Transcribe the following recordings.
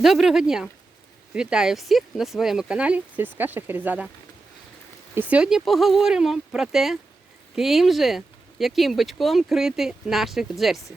Доброго дня! Вітаю всіх на своєму каналі Сільська Шахерезада. І сьогодні поговоримо про те, ким же, яким бичком крити наших джерсі.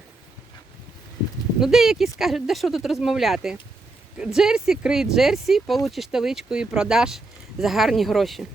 Ну, деякі скажуть, да що тут розмовляти? Джерсі, крий джерсі, получиш таличку і продаш за гарні гроші.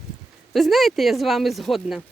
Ви знаєте, я з вами згодна.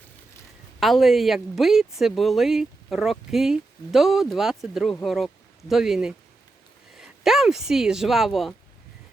Але якби це були роки до 22-го року, до війни. Там всі жваво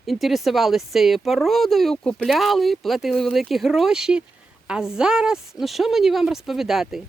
інтересувалися цією породою, купляли, платили великі гроші. А зараз, ну що мені вам розповідати?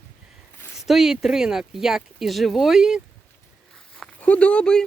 Стоїть ринок як і живої худоби,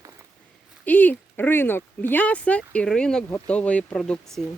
і ринок м'яса, і ринок готової продукції.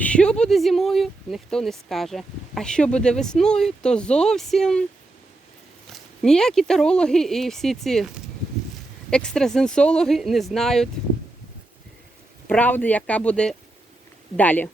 Що буде зимою, ніхто не скаже. А що буде весною, то зовсім ніякі тарологи і всі ці екстрасенсологи не знають правди, яка буде далі.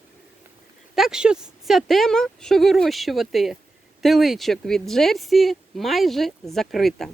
Так що ця тема, що вирощувати теличок від Джерсі, майже закрита.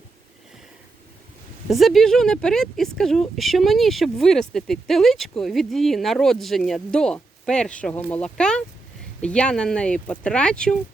Забіжу наперед і скажу, що мені, щоб виростити теличку від її народження до першого молока, я на неї потрачу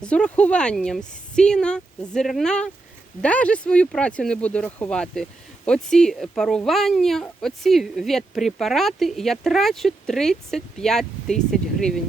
з урахуванням сіна, зерна, навіть свою працю не буду рахувати. Оці парування, оці ветпрепарати я трачу 35 тисяч гривень.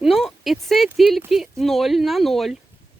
Ну, і це тільки 0 на 0.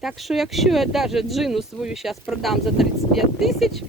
Так що, якщо я навіть джину свою зараз продам за 35 тисяч,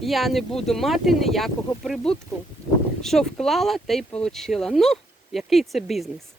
я не буду мати ніякого прибутку. Що вклала, те й отримала. Ну, який це бізнес.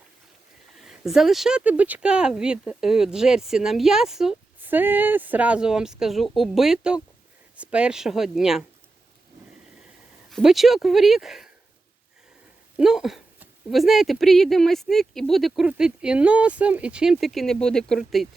Залишати бичка від е, джерсі на м'ясо це, сразу вам скажу, убиток з першого дня. Бичок в рік, ну, ви знаєте, приїде масник і буде крутити і носом, і чим таки не буде крутити.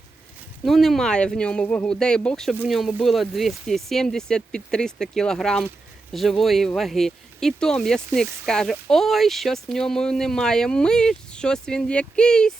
Ну, немає в ньому вагу. Дай Бог, щоб в ньому було 270 під 300 кілограм живої ваги. І то м'ясник скаже, ой, щось в ньому немає миш, щось він якийсь,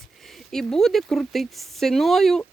і буде крутити з ціною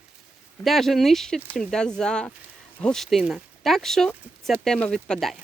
навіть нижче, ніж за Голштина. Так що ця тема відпадає.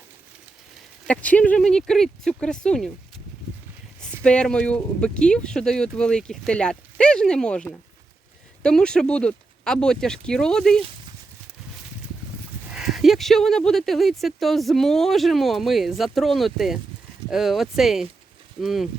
Так чим же мені крити цю красуню? Спермою биків, що дають великих телят, теж не можна. Тому що будуть або тяжкі роди. Якщо вона буде телитися, то зможемо ми затронути е, оцей м,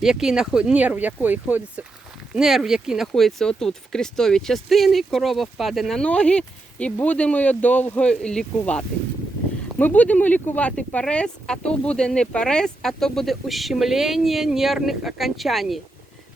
який наход... нерв, який ходиться, нерв, який знаходиться отут в крестовій частині, корова впаде на ноги і будемо її довго лікувати. Ми будемо лікувати парез, а то буде не парез, а то буде ущемлення нервних окончань.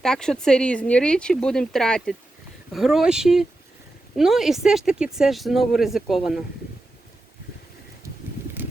Так що це різні речі, будемо тратити гроші. Ну і все ж таки це ж знову ризиковано.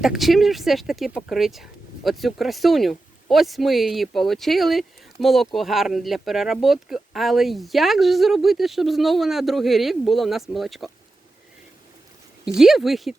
Так чим же все ж таки покрити оцю красуню? Ось ми її отримали, молоко гарне для переработки, але як же зробити, щоб знову на другий рік було в нас молочко? Є вихід,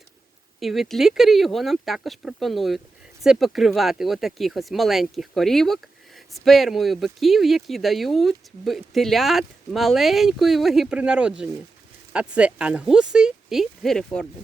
і від лікарі його нам також пропонують. Це покривати отаких ось маленьких корівок спермою биків, які дають телят маленької ваги при народженні. А це ангуси і герефорди.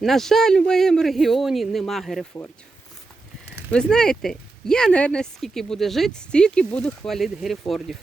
На жаль, в моєму регіоні нема герефордів. Ви знаєте, я, мабуть, скільки буду жити, стільки буду хвалити герефордів.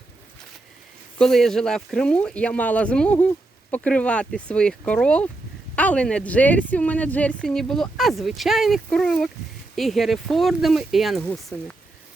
Коли я жила в Криму, я мала змогу покривати своїх коров, але не джерсі, у мене джерсі не було, а звичайних коровок і герефордами, і ангусами.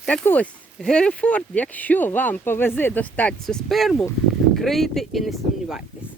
Так ось, герефорд, якщо вам повезе достати цю сперму, крийте і не сумнівайтесь.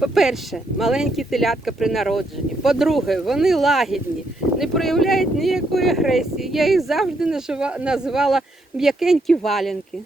По-перше, маленькі телятка при народженні. По-друге, вони лагідні, не проявляють ніякої агресії. Я їх завжди називала м'якенькі валянки.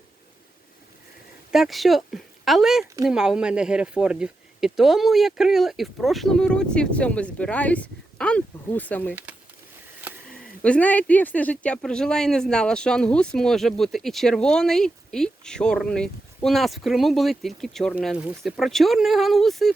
Так що, але нема у мене герефордів. І тому я крила, і в прошлому році, і в цьому збираюсь ангусами. Ви знаєте, я все життя прожила і не знала, що ангус може бути і червоний, і чорний. У нас в Криму були тільки чорні ангуси. Про чорних ангусів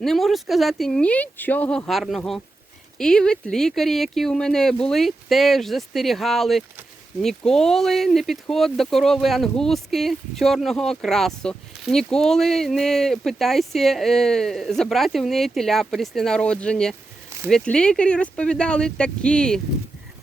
не можу сказати нічого гарного. І ветлікарі, які у мене були, теж застерігали. Ніколи не підходь до корови ангуски чорного окрасу. Ніколи не питайся е, забрати в неї теля після народження. Ветлікарі розповідали такі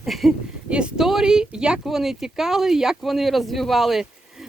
історій, як вони тікали, як вони розвивали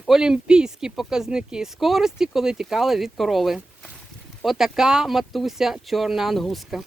олімпійські показники скорості, коли тікали від корови. Отака матуся чорна ангуска.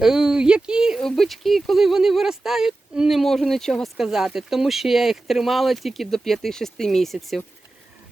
Е, Які бички, коли вони виростають, не можу нічого сказати, тому що я їх тримала тільки до 5-6 місяців.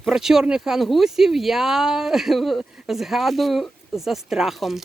Про чорних ангусів я згадую за страхом.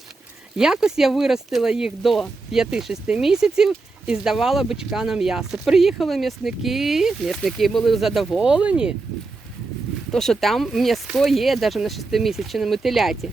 Якось я виростила їх до 5-6 місяців і здавала бичка на м'ясо. Приїхали м'ясники, м'ясники були задоволені, то що там м'яско є навіть на 6-місячному теляті.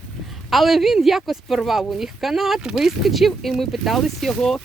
Але він якось порвав у них канат, вискочив, і ми питались його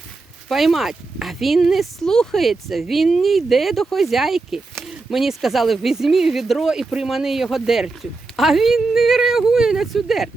поймати. А він не слухається, він не йде до хозяйки. Мені сказали, візьмі відро і примани його дерцю. А він не реагує на цю дерть.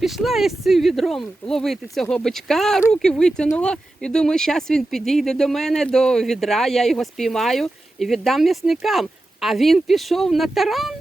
Пішла я з цим відром ловити цього бичка, руки витягнула і думаю, зараз він підійде до мене до відра, я його спіймаю і віддам м'ясникам. А він пішов на таран,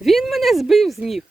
він мене збив з ніг.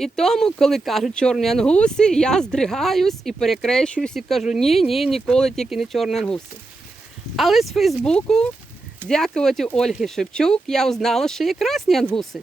І тому, коли кажуть чорні ангуси, я здригаюсь і перекрещуюсь і кажу, ні, ні, ніколи тільки не чорні ангуси. Але з Фейсбуку, дякувати Ольгі Шевчук, я узнала, що є красні ангуси.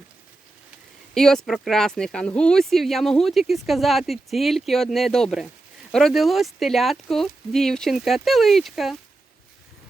І ось про красних ангусів я можу тільки сказати тільки одне добре. Родилось телятко, дівчинка, теличка.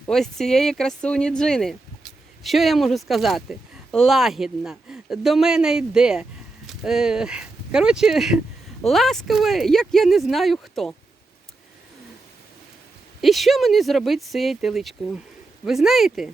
Ось цієї красуні джини. Що я можу сказати? Лагідна, до мене йде. Е, коротше, ласкове, як я не знаю хто. І що мені зробити з цією теличкою? Ви знаєте,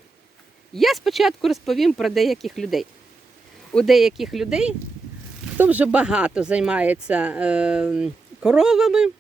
я спочатку розповім про деяких людей. У деяких людей, хто вже багато займається е, коровами,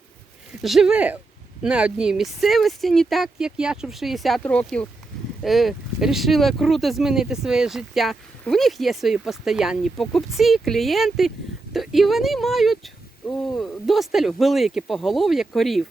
живе на одній місцевості, не так, як я, що в 60 років е, рішила круто змінити своє життя. В них є свої постоянні покупці, клієнти, то, і вони мають о, досталь велике поголов'я корів.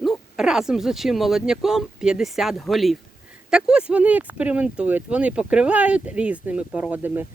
Ну, разом з очим молодняком 50 голів. Так ось вони експериментують, вони покривають різними породами.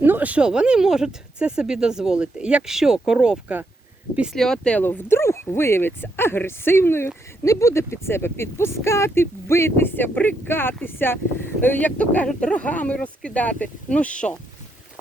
Ну що, вони можуть це собі дозволити. Якщо коровка після отелу вдруг виявиться агресивною, не буде під себе підпускати, битися, брикатися, е, як то кажуть, рогами розкидати. Ну що?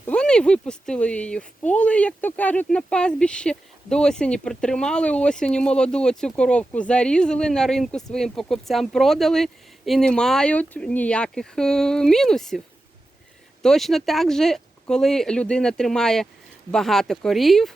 Вони випустили її в поле, як то кажуть, на пастбище. До осені притримали, осінню молоду оцю коровку зарізали, на ринку своїм покупцям продали і не мають ніяких е, мінусів. Точно так же, коли людина тримає багато корів,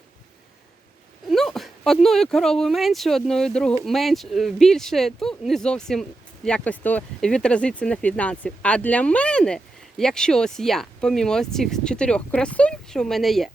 одною коровою менше, одною другою менше, е, більше, то не зовсім якось то відразиться на фінансів. А для мене, якщо ось я, помімо ось цих чотирьох красунь, що в мене є,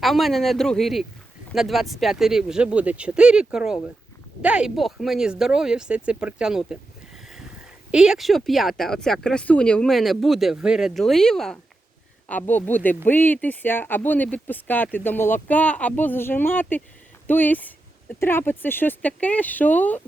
а в мене на другий рік, на 25-й рік вже буде чотири корови, дай Бог мені здоров'я все це протягнути. І якщо п'ята, оця красуня в мене буде виредлива, або буде битися, або не підпускати до молока, або зажимати, то є трапиться щось таке, що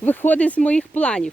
виходить з моїх планів.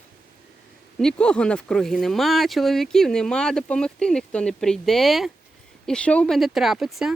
Нікого навкруги нема, чоловіків нема, допомогти ніхто не прийде. І що в мене трапиться?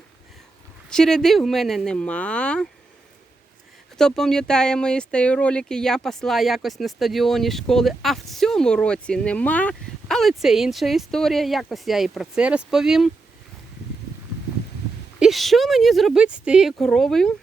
Череди в мене нема. Хто пам'ятає мої старі ролики, я пасла якось на стадіоні школи, а в цьому році нема. Але це інша історія, якось я і про це розповім. Що мені зробити з тією коровою?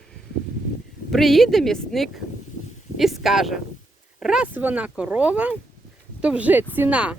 Приїде м'ясник і скаже, раз вона корова, то вже ціна.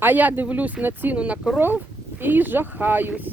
А я дивлюсь на ціну на коров і жахаюсь.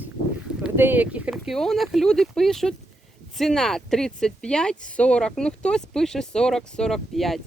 В деяких регіонах люди пишуть ціна 35-40, ну хтось пише 40-45.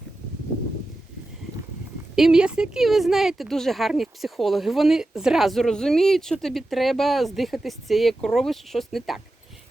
І м'ясники, ви знаєте, дуже гарні психологи. Вони зразу розуміють, що тобі треба здихати з цієї корови, що щось не так.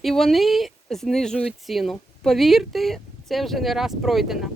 І вони знижують ціну. Повірте, це вже не раз пройдено.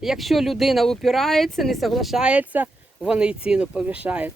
Якщо людина упирається, не соглашається, вони ціну повишають.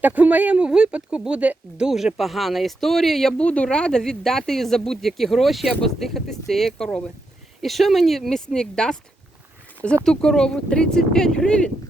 Так в моєму випадку буде дуже погана історія. Я буду рада віддати її за будь-які гроші або здихати з цієї корови. І що мені місник дасть за ту корову? 35 гривень.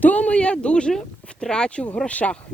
Тому я дуже втрачу в грошах.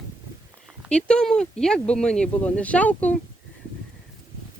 І тому, як би мені було не жалко,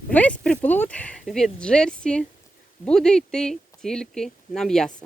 весь приплод від Джерсі буде йти тільки на м'ясо.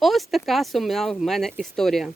Ось така сумна в мене історія.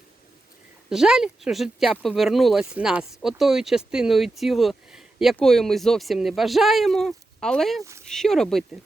Жаль, що життя повернулось нас отою частиною тіла, якої ми зовсім не бажаємо, але що робити?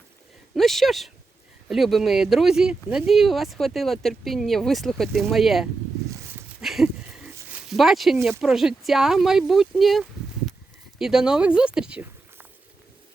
Ну що ж, любі мої друзі, надію, у вас хватило терпіння вислухати моє бачення про життя майбутнє. І до нових зустрічей!